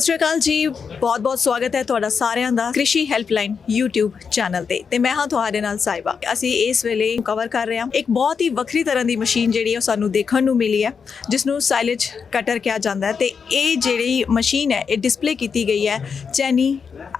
ਸਤਿ ਸ਼੍ਰੀ ਅਕਾਲ ਜੀ। ਬਹੁਤ-ਬਹੁਤ ਸਵਾਗਤ ਹੈ ਤੁਹਾਡਾ ਸਾਰਿਆਂ ਦਾ ਕ੍ਰਿਸ਼ੀ ਹੈਲਪਲਾਈਨ YouTube ਚੈਨਲ ਤੇ। ਤੇ ਮੈਂ ਹਾਂ ਤੁਹਾਡੇ ਨਾਲ ਸਾਇਬਾ ਅਸੀਂ ਇਸ ਵੇਲੇ ਕਵਰ ਕਰ ਰਹੇ ਹਾਂ। ਇੱਕ ਬਹੁਤ ਹੀ ਵੱਖਰੀ ਤਰ੍ਹਾਂ ਦੀ ਮਸ਼ੀਨ ਜਿਹੜੀ ਹੈ ਉਹ ਸਾਨੂੰ ਦੇਖਣ ਨੂੰ ਮਿਲੀ ਹੈ ਜਿਸ ਨੂੰ ਸਾਈਲੇਜ ਕਟਰ ਕਿਹਾ ਜਾਂਦਾ ਹੈ। ਤੇ ਇਹ ਜਿਹੜੀ ਮਸ਼ੀਨ ਹੈ, ਇਹ ਡਿਸਪਲੇ ਕੀਤੀ ਗਈ ਹੈ ਚੈਨੀ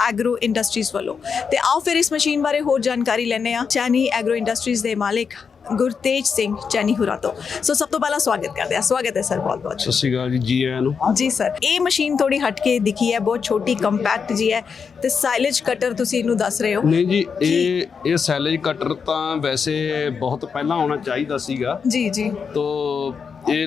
ਐਗਰੋ ਇੰਡਸਟਰੀਜ਼ ਵੱਲੋਂ। ਤੇ ਆਓ ਫਿਰ ਇਸ ਮਸ਼ੀਨ ਬਾਰੇ ਹੋਰ ਜਾਣਕਾਰੀ ਲੈਣੇ ਆ ਚੈਨੀ ਐਗਰੋ ਇੰਡਸਟਰੀਜ਼ ਦੇ ਮਾਲਿਕ ਗੁਰਤੇਜ ਸਿੰਘ ਚੈਨੀ ਹੁਰਾ ਤੋਂ। ਸੋ ਸਭ ਤੋਂ ਪਹਿਲਾਂ ਸਵਾਗਤ ਕਰਦੇ ਹਾਂ। ਸਵਾਗਤ ਹੈ ਸਰ ਬਹੁਤ-ਬਹੁਤ ਸਤਿ ਸ਼੍ਰੀ ਅਕਾਲ ਜੀ ਜੀ ਆਇਆਂ ਨੂੰ। ਜੀ ਸਰ ਇਹ ਮਸ਼ੀਨ ਥੋੜੀ ਹਟ ਕੇ ਦਿਖੀ ਹੈ ਬਹੁਤ ਛੋਟੀ ਕੰਪੈਕਟ ਜੀ ਹੈ ਤੇ ਸਾਈਲੇਜ ਕਟਰ ਤੁਸੀਂ ਇਹਨੂੰ ਦੱਸ ਰਹੇ ਹੋ। ਨਹੀਂ ਜੀ ਇਹ ਇਹ ਸੈਲੇਜ ਕਟਰ ਤਾਂ ਵੈਸੇ ਬਹੁਤ ਪਹਿਲਾਂ ਆਉਣਾ ਚਾਹੀਦਾ ਸੀਗਾ। ਜੀ ਜੀ। ਤੋ ਇਹ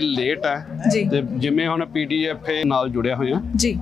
ਲੇਟ ਹੈ ਤੇ ਜਿਵੇਂ ਹੁਣ ਪੀਡੀਐਫ ਨਾਲ ਜੁੜਿਆ ਹੋਇਆ ਜੀ।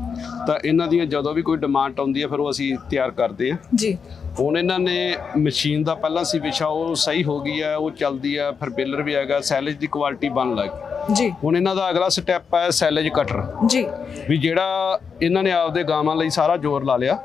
ਤਾਂ ਇਹਨਾਂ ਦੀਆਂ ਜਦੋਂ ਵੀ ਕੋਈ ਡਿਮਾਂਡ ਆਉਂਦੀ ਹੈ ਫਿਰ ਉਹ ਅਸੀਂ ਤਿਆਰ ਕਰਦੇ ਹਾਂ ਜੀ। ਹੁਣ ਇਹਨਾਂ ਨੇ ਮਸ਼ੀਨ ਦਾ ਪਹਿਲਾਂ ਸੀ ਵਿਸ਼ਾ ਉਹ ਸਹੀ ਹੋ ਗਈ ਹੈ ਉਹ ਚੱਲਦੀ ਹੈ ਫਿਰ ਬਿਲਰ ਵੀ ਹੈਗਾ ਸੈਲੇਜ ਦੀ ਕੁਆਲਿਟੀ ਬਣ ਲੱਗ ਜੀ। ਹੁਣ ਇਹਨਾਂ ਦਾ ਅਗਲਾ ਸਟੈਪ ਹੈ ਸੈਲੇਜ ਕਟਰ ਜੀ। ਵੀ ਜਿਹੜਾ ਇਹਨਾਂ ਨੇ ਆਪਦੇ ਗਾਵਾਂ ਲਈ ਸਾਰਾ ਜ਼ੋਰ ਲਾ ਲਿਆ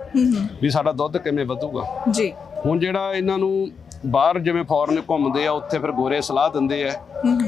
ਵੀ ਸਾਡਾ ਦੁੱਧ ਕਿਵੇਂ ਵਧੂਗਾ। ਜੀ। ਹੁਣ ਜਿਹੜਾ ਇਹਨਾਂ ਨੂੰ ਬਾਹਰ ਜਿਵੇਂ ਫੋਰਨ ਘੁੰਮਦੇ ਆ ਉੱਥੇ ਫਿਰ ਗੋਰੇ ਸਲਾਹ ਦਿੰਦੇ ਆ।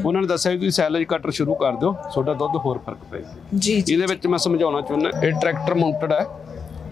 ਉਹਨਾਂ ਨੇ ਦੱਸਿਆ ਵੀ ਤੁਸੀਂ ਸੈਲੇਜ ਕਟਰ ਸ਼ੁਰੂ ਕਰ ਦਿਓ ਤੁਹਾਡਾ ਦੁੱਧ ਹੋਰ ਫ਼ਰਕ ਪਏਗਾ ਜੀ ਜੀ। ਇਹਦੇ ਵਿੱਚ ਮੈਂ ਸਮਝਾਉਣਾ ਚਾਹੁੰਦਾ ਇਹ ਟਰੈਕਟਰ ਮਾਊਂਟਡ ਹੈ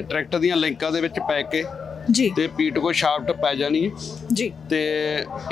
ਟਰੈਕਟਰ ਦੀਆਂ ਲਿੰਕਾਂ ਦੇ ਵਿੱਚ ਪੈ ਕੇ ਜੀ। ਤੇ ਪੀਟ ਕੋ ਸ਼ਾਫਟ ਪੈ ਜਾਣੀ ਹੈ ਜੀ। ਤੇ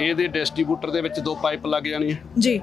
ਇਹਦੇ ਡਿਸਟ੍ਰੀਬਿਊਟਰ ਦੇ ਵਿੱਚ ਦੋ ਪਾਈਪ ਲੱਗ ਜਾਣੀ ਹੈ ਜੀ।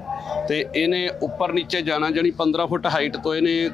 ਤੇ ਇਹਨੇ ਉੱਪਰ ਨੀਚੇ ਜਾਣਾ ਜਾਨੀ 15 ਫੁੱਟ ਹਾਈਟ ਤੋਂ ਇਹਨੇ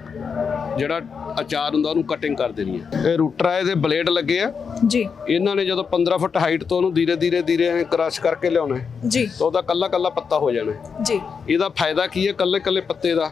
ਜਿਹੜਾ ਅਚਾਰ ਹੁੰਦਾ ਉਹਨੂੰ ਕਟਿੰਗ ਕਰ ਦੇਣੀ ਹੈ। ਇਹ ਰੂਟਰ ਹੈ ਇਹਦੇ ਬਲੇਡ ਲੱਗੇ ਆ। ਜੀ। ਇਹਨਾਂ ਨੇ ਜਦੋਂ 15 ਫੁੱਟ ਹਾਈਟ ਤੋਂ ਉਹਨੂੰ ਧੀਰੇ ਧੀਰੇ ਧੀਰੇ ਕ੍ਰਸ਼ ਕਰਕੇ ਲਿਆਉਣਾ ਹੈ ਜੀ। ਤਾਂ ਉਹਦਾ ਕੱਲਾ ਕੱਲਾ ਪੱਤਾ ਹੋ ਜਾਣਾ ਹੈ। ਜੀ। ਇਹਦਾ ਫਾਇਦਾ ਕੀ ਹੈ ਕੱਲੇ ਕੱਲੇ ਪੱਤੇ ਦਾ?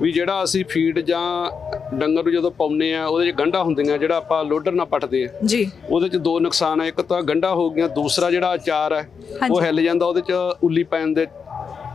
ਵੀ ਜਿਹੜਾ ਅਸੀਂ ਫੀਡ ਜਾਂ ਡੰਗਰ ਨੂੰ ਜਦੋਂ ਪਾਉਨੇ ਆ ਉਹਦੇ 'ਚ ਗੰਢਾਂ ਹੁੰਦੀਆਂ ਜਿਹੜਾ ਆਪਾਂ ਲੋਡਰ ਨਾਲ ਪੱਟਦੇ ਆ ਜੀ। ਉਹਦੇ 'ਚ ਦੋ ਨੁਕਸਾਨ ਹੈ ਇੱਕ ਤਾਂ ਗੰਢਾਂ ਹੋ ਗਈਆਂ ਦੂਸਰਾ ਜਿਹੜਾ ਅਚਾਰ ਹੈ ਉਹ। ਹਿੱਲ ਜਾਂਦਾ ਉਹਦੇ 'ਚ ਉੱਲੀ ਪੈਣ ਦੇ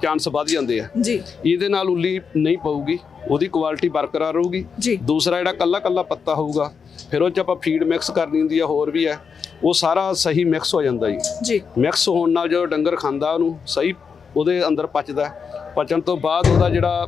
ਚਾਂਸ ਵੱਧ ਜਾਂਦੇ ਆ। ਜੀ। ਇਹਦੇ ਨਾਲ ਉੱਲੀ ਨਹੀਂ ਪਊਗੀ ਉਹਦੀ ਕੁਆਲਿਟੀ ਬਰਕਰਾਰ ਰਹੂਗੀ। ਦੂਸਰਾ ਜਿਹੜਾ ਕੱਲਾ ਕੱਲਾ ਪੱਤਾ ਹੋਊਗਾ ਫਿਰ ਉਹ 'ਚ ਆਪਾਂ ਫੀਡ ਮਿਕਸ ਕਰਨੀ ਹੁੰਦੀ ਆ ਹੋਰ ਵੀ ਹੈ ਉਹ ਸਾਰਾ ਸਹੀ ਮਿਕਸ ਹੋ ਜਾਂਦਾ ਜੀ। ਜੀ। ਮਿਕਸ ਹੋਣ ਨਾਲ ਜਦੋਂ ਡੰਗਰ ਖਾਂਦਾ ਉਹਨੂੰ ਸਹੀ ਉਹਦੇ ਅੰਦਰ ਪਚਦਾ। ਪਚਣ ਤੋਂ ਬਾਅਦ ਉਹਦਾ ਜਿਹੜਾ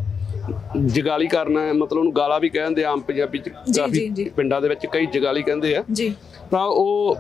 ਜਗਾਲੀ ਕਰਨਾ ਹੈ ਮਤਲਬ ਉਹਨੂੰ ਗਾਲਾ ਵੀ ਕਹਿੰਦੇ ਆਮ ਪੰਜਾਬੀ ਚ ਕਾਫੀ। ਪਿੰਡਾਂ ਦੇ ਵਿੱਚ ਕਈ ਜਗਾਲੀ ਕਹਿੰਦੇ ਆ। ਜੀ। ਤਾਂ ਉਹ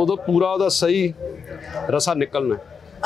ਉਦੋਂ ਪੂਰਾ ਉਹਦਾ ਸਹੀ ਰਸਾ ਨਿਕਲਣਾ।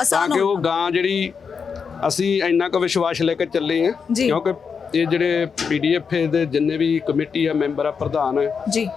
ਤਾਂ ਕਿ ਉਹ ਗਾਂ ਜਿਹੜੀ ਅਸੀਂ ਇੰਨਾ ਕੁ ਵਿਸ਼ਵਾਸ ਲੈ ਕੇ ਚੱਲੇ ਆ ਜੀ। ਕਿਉਂਕਿ ਇਹ ਜਿਹੜੇ ਪੀਡੀਐਫ ਦੇ ਜਿੰਨੇ ਵੀ ਕਮੇਟੀ ਆ ਮੈਂਬਰ ਆ ਪ੍ਰਧਾਨ ਹੈ ਜੀ।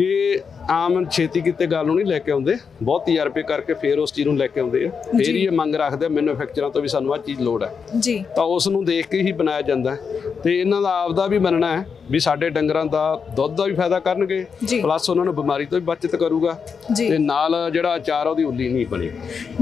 ਇਹ ਆਮ ਛੇਤੀ ਕਿਤੇ ਗੱਲ ਨੂੰ ਨਹੀਂ ਲੈ ਕੇ ਆਉਂਦੇ। ਬਹੁਤ ਤਜਰਬੇ ਕਰਕੇ ਫੇਰ ਉਸ ਚੀਜ਼ ਨੂੰ ਲੈ ਕੇ ਆਉਂਦੇ ਆ। ਫੇਰ ਹੀ ਇਹ ਮੰਗ ਰੱਖਦੇ ਆ ਮੈਨੂਫੈਕਚਰਾਂ ਤੋਂ ਵੀ ਸਾਨੂੰ ਆਹ ਚੀਜ਼ ਲੋੜ ਹੈ ਜੀ। ਤਾਂ ਉਸ ਨੂੰ ਦੇਖ ਕੇ ਹੀ ਬਣਾਇਆ ਜਾਂਦਾ। ਹੈ ਤੇ ਇਹਨਾਂ ਦਾ ਆਪਦਾ ਵੀ ਮੰਨਣਾ ਹੈ ਵੀ ਸਾਡੇ ਡੰਗਰਾਂ ਦਾ ਦੁੱਧ ਦਾ ਵੀ ਫਾਇਦਾ ਕਰਨਗੇ। ਪਲੱਸ ਉਹਨਾਂ ਨੂੰ ਬਿਮਾਰੀ ਤੋਂ ਵੀ ਬਚਤ ਕਰੂਗਾ ਤੇ ਨਾਲ ਜਿਹੜਾ ਅਚਾਰ ਆ ਉਹਦੀ ਉੱਲੀ ਨਹੀਂ ਬਣੀ।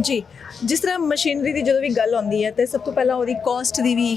ਜੀ ਜਿਸ ਤਰ੍ਹਾਂ ਮਸ਼ੀਨਰੀ ਦੀ ਜਦੋਂ ਵੀ ਗੱਲ ਆਉਂਦੀ ਹੈ ਤੇ ਸਭ ਤੋਂ ਪਹਿਲਾਂ ਉਹਦੀ ਕਾਸਟ ਦੀ ਵੀ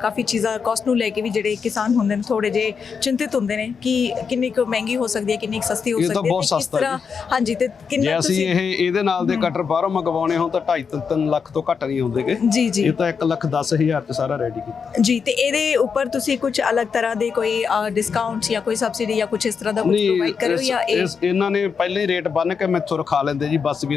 ਕਾਫੀ ਚੀਜ਼ਾਂ ਕਾਸਟ ਨੂੰ ਲੈ ਕੇ ਵੀ ਜਿਹੜੇ ਕਿਸਾਨ ਹੁੰਦੇ ਨੇ ਥੋੜੇ ਜੇ ਚਿੰਤਿਤ ਹੁੰਦੇ ਨੇ ਕਿ ਕਿੰਨੀ ਕੁ ਮਹਿੰਗੀ ਹੋ ਸਕਦੀ ਹੈ ਕਿੰਨੀ ਸਸਤੀ ਹੋ ਇਹ ਸਕਦੀ ਹੈ ਬਹੁਤ ਤੇ ਸਸਤਾ ਹਾਂਜੀ ਤੇ ਜੇ ਕਿੰਨਾ ਅਸੀਂ ਤੁਸੀਂ ਇਹ ਇਹਦੇ ਨਾਲ ਦੇ ਕਟਰ ਬਾਹਰੋਂ ਮੰਗਵਾਉਣੇ ਹੋਣ ਤਾਂ 2.5 3 ਲੱਖ ਤੋਂ ਘੱਟ ਨਹੀਂ ਹੁੰਦੇਗੇ ਜੀ ਜੀ। ਇਹ ਤਾਂ 1 ਲੱਖ 10 ਹਜ਼ਾਰ ਚ ਸਾਰਾ ਰੈਡੀ ਕੀਤਾ। ਜੀ ਤੇ ਇਹਦੇ ਉੱਪਰ ਤੁਸੀਂ ਕੁਝ ਅਲੱਗ ਤਰ੍ਹਾਂ ਦੇ ਕੋਈ ਡਿਸਕਾਊਂਟ ਜਾਂ ਕੋਈ ਸਬਸਿਡੀ ਜਾਂ ਕੁਝ ਇਸ ਤਰ੍ਹਾਂ ਦਾ ਕੁਝ ਪ੍ਰੋਵਾਈਡ ਕਰਿਓ ਇਸ- ਜਾਂ ਇਹ ਇਸ- ਇਹਨਾਂ ਨੇ ਪਹਿਲੇ ਹੀ ਰੇਟ ਬੰਨ ਕੇ ਮੈਥੋਂ ਰਖਾ ਲੈਂਦੇ ਜੀ ਬਸ ਵੀ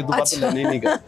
ਤੋਂ ਵੱਧ ਲੈਣੇ ਨਹੀਂ ਗਾ।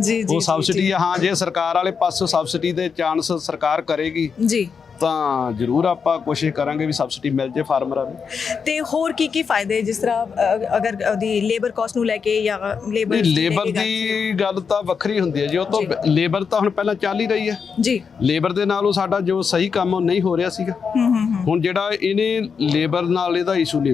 ਜੀ ਜੀ ਉਹ ਸਬਸਿਡੀ ਹਾਂ ਜੇ ਸਰਕਾਰ ਵਾਲੇ ਪਾਸੋਂ ਸਬਸਿਡੀ ਦੇ ਚਾਂਸ ਸਰਕਾਰ ਕਰੇਗੀ। ਜੀ। ਤਾਂ ਜ਼ਰੂਰ ਆਪਾਂ ਕੋਸ਼ਿਸ਼ ਕਰਾਂਗੇ ਵੀ ਸਬਸਿਡੀ ਮਿਲ ਜੇ ਫਾਰਮਰਾਂ ਨੂੰ। ਤੇ ਹੋਰ ਕੀ ਕੀ ਫਾਇਦੇ ਜਿਸ ਤਰ੍ਹਾਂ ਅ, ਅਗਰ ਉਹਦੀ ਲੇਬਰ ਕਾਸਟ ਨੂੰ ਲੈ ਕੇ ਜਾਂ ਲੇਬਰ ਨਹੀਂ ਲੇਬਰ ਦੀ ਗੱਲ ਤਾਂ ਵੱਖਰੀ ਹੁੰਦੀ ਹੈ ਜੀ ਉਹ ਤੋਂ ਲੇਬਰ ਤਾਂ ਹੁਣ ਪਹਿਲਾਂ ਚੱਲ ਹੀ ਰਹੀ ਹੈ। ਜੀ। ਲੇਬਰ ਦੇ ਨਾਲ ਉਹ ਸਾਡਾ ਜੋ ਸਹੀ ਕੰਮ ਉਹ ਨਹੀਂ ਹੋ ਰਿਹਾ ਸੀਗਾ। ਹੂੰ ਹੂੰ ਹੂੰ। ਹੁਣ ਜਿਹੜਾ ਇਹਨੇ ਲੇਬਰ ਨਾਲ ਇਹਦਾ ਇਸ਼ੂ ਨਹੀਂ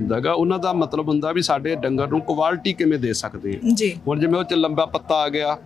ਹੁੰਦਾਗਾ ਉਹਨਾਂ ਦਾ ਮਤਲਬ ਹੁੰਦਾ ਵੀ ਸਾਡੇ ਡੰਗਰ ਨੂੰ ਕੁਆਲਿਟੀ ਕਿਵੇਂ ਦੇ ਸਕਦੇ ਆ। ਜੀ। ਹੁਣ ਜਿਵੇਂ ਉਹ ਚ ਲੰਬਾ ਪੱਤਾ ਆ ਗਿਆ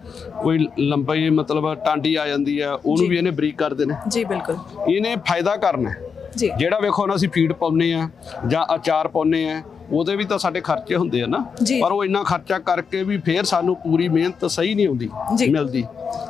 ਕੋਈ ਲੰਬੀ ਮਤਲਬ ਟਾਂਡੀ ਆ ਜਾਂਦੀ ਆ ਉਹਨੂੰ ਵੀ ਇਹਨੇ ਬਰੀਕ ਕਰਦੇ ਨੇ ਜੀ ਬਿਲਕੁਲ। ਇਹਨੇ ਫਾਇਦਾ ਕਰਨਾ ਹੈ। ਜੀ ਜਿਹੜਾ ਵੇਖੋ ਹੁਣ ਅਸੀਂ ਫੀਡ ਪਾਉਨੇ ਆ ਜਾਂ ਅਚਾਰ ਪਾਉਨੇ ਆ ਉਹਦੇ ਵੀ ਤਾਂ ਸਾਡੇ ਖਰਚੇ ਹੁੰਦੇ ਆ ਨਾ। ਪਰ ਉਹ ਇੰਨਾ ਖਰਚਾ ਕਰਕੇ ਵੀ ਫੇਰ ਸਾਨੂੰ ਪੂਰੀ ਮਿਹਨਤ ਸਹੀ ਨਹੀਂ ਆਉਂਦੀ। ਮਿਲਦੀ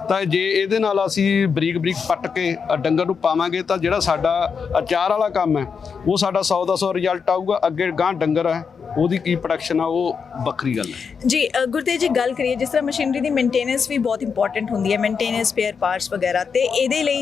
ਤਾਂ ਜੇ ਇਹਦੇ ਨਾਲ ਅਸੀਂ ਬਰੀਕ ਬਰੀਕ ਪੱਟ ਕੇ ਡੰਗਰ ਨੂੰ ਪਾਵਾਂਗੇ ਤਾਂ ਜਿਹੜਾ ਸਾਡਾ ਅਚਾਰ ਵਾਲਾ ਕੰਮ ਹੈ ਉਹ ਸਾਡਾ 100 ਦਾ 100 ਰਿਜ਼ਲਟ ਆਊਗਾ ਅੱਗੇ ਗਾਂ ਡੰਗਰ ਹੈ ਉਹਦੀ ਕੀ ਪ੍ਰੋਡਕਸ਼ਨ ਆ ਉਹ ਵੱਖਰੀ ਗੱਲ ਹੈ ਜੀ ਗੁਰਤੇਜ ਜੀ ਗੱਲ ਕਰੀਏ ਜਿਸ ਤਰ੍ਹਾਂ ਮਸ਼ੀਨਰੀ ਦੀ ਮੇਨਟੇਨੈਂਸ ਵੀ ਬਹੁਤ ਇੰਪੋਰਟੈਂਟ ਹੁੰਦੀ ਹੈ ਮੇਨਟੇਨੈਂਸ ਸਪੇਅਰ ਪਾਰਟਸ ਵਗੈਰਾ ਤੇ ਇਹਦੇ ਲਈ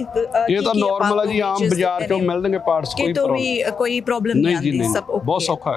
ਇਹ ਤਾਂ ਨਾਰਮਲ ਹੈ ਜੀ ਆਮ ਬਾਜ਼ਾਰ ਚੋਂ? ਮਿਲਣਗੇ ਪਾਰਟਸ ਕੋਈ ਪ੍ਰੋਬਲਮ ਵੀ ਕੋਈ ਪ੍ਰੋਬਲਮ ਨਹੀਂ ਆਉਂਦੀ ਸਭ okay ਬਹੁਤ। ਸੌਖਾ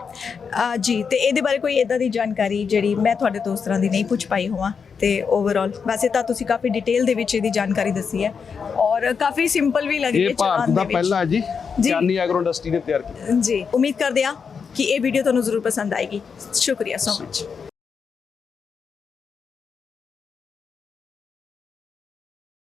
ਹੈ ਜੀ ਤੇ ਇਹਦੇ ਬਾਰੇ ਕੋਈ ਇਦਾਂ ਦੀ ਜਾਣਕਾਰੀ ਜਿਹੜੀ ਮੈਂ ਤੁਹਾਡੇ ਤੋਂ ਉਸ ਤਰ੍ਹਾਂ ਦੀ ਨਹੀਂ ਪੁੱਛ ਪਾਈ ਹੋਵਾਂ ਤੇ ਓਵਰਆਲ ਵੈਸੇ ਤਾਂ ਤੁਸੀਂ ਕਾਫੀ ਡਿਟੇਲ ਦੇ ਵਿੱਚ ਇਹਦੀ ਜਾਣਕਾਰੀ ਦੱਸੀ ਹੈ ਔਰ ਕਾਫੀ ਸਿੰਪਲ ਵੀ ਲੱਗ ਰਹੀ ਹੈ ਇਹ ਭਾਰਤ ਦਾ। ਪਹਿਲਾ ਹੈ ਜੀ ਜੀ। ਚਾਨੀ ਐਗਰੋ ਇੰਡਸਟਰੀ ਨੇ ਤਿਆਰ ਕੀਤਾ ਜੀ ਉਮੀਦ ਕਰਦੇ ਹਾਂ ਕਿ ਇਹ ਵੀਡੀਓ ਤੁਹਾਨੂੰ ਜ਼ਰੂਰ ਪਸੰਦ ਆਏਗੀ ਸ਼ੁਕਰੀਆ ਸੋ ਮਚ